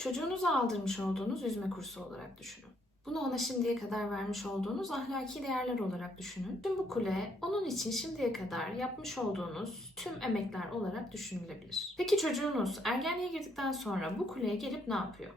Çocuğunuza aldırmış olduğunuz yüzme kursu olarak düşünün. Bunu ona şimdiye kadar vermiş olduğunuz ahlaki değerler olarak düşünün. Tüm bu kule onun için şimdiye kadar yapmış olduğunuz tüm emekler olarak düşünülebilir. Peki çocuğunuz ergenliğe girdikten sonra bu kuleye gelip ne yapıyor?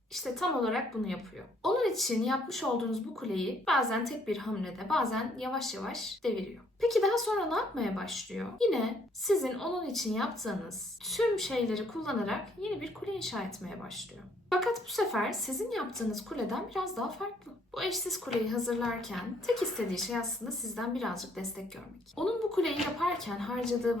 İşte tam olarak bunu yapıyor. Onun için yapmış olduğunuz bu kuleyi bazen tek bir hamlede, bazen yavaş yavaş deviriyor. Peki daha sonra ne yapmaya başlıyor? Yine sizin onun için yaptığınız tüm şeyleri kullanarak yeni bir kule inşa etmeye başlıyor. Fakat bu sefer sizin yaptığınız kuleden biraz daha farklı. Bu eşsiz kuleyi hazırlarken tek istediği şey aslında sizden birazcık destek görmek. Onun bu kuleyi yaparken harcadığı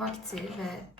vakti ve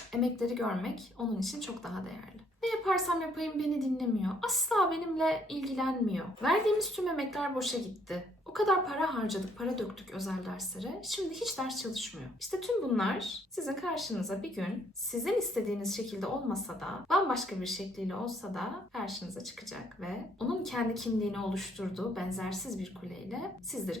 emekleri görmek onun için çok daha değerli. Yaparsam yapayım beni dinlemiyor. Asla benimle ilgilenmiyor. Verdiğimiz tüm emekler boşa gitti. O kadar para harcadık, para döktük özel derslere. Şimdi hiç ders çalışmıyor. İşte tüm bunlar sizin karşınıza bir gün sizin istediğiniz şekilde olmasa da bambaşka bir şekliyle olsa da karşınıza çıkacak ve onun kendi kimliğini oluşturduğu benzersiz bir kuleyle sizleri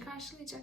karşılayacak.